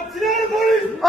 At silahını polis!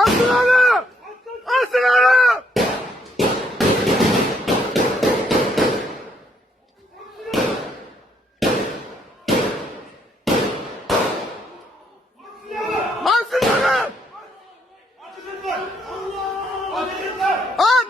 At!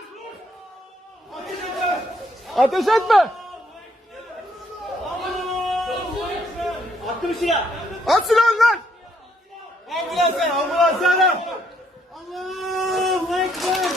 Ateş etme! At! Ateş Ambulansa! Ambulansa! Allahu Ekber!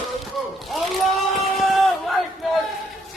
Allahu Ekber!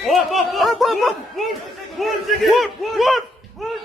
Hop hop Hop, hop. Vur! Vur! Vur! Vur! Vur!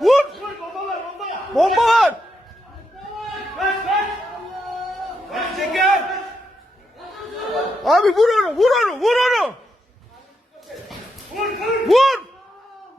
Vur! Vur! Bomba var bomba! Bomba var! Kaç kaç! Kaç çekil! Abi vur onu! Vur onu! Vur onu! Vur! Vur! Vur!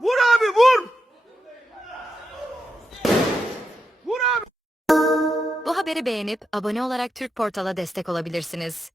Vur abi vur! Vur abi! Bu haberi beğenip abone olarak Türk Portal'a destek olabilirsiniz.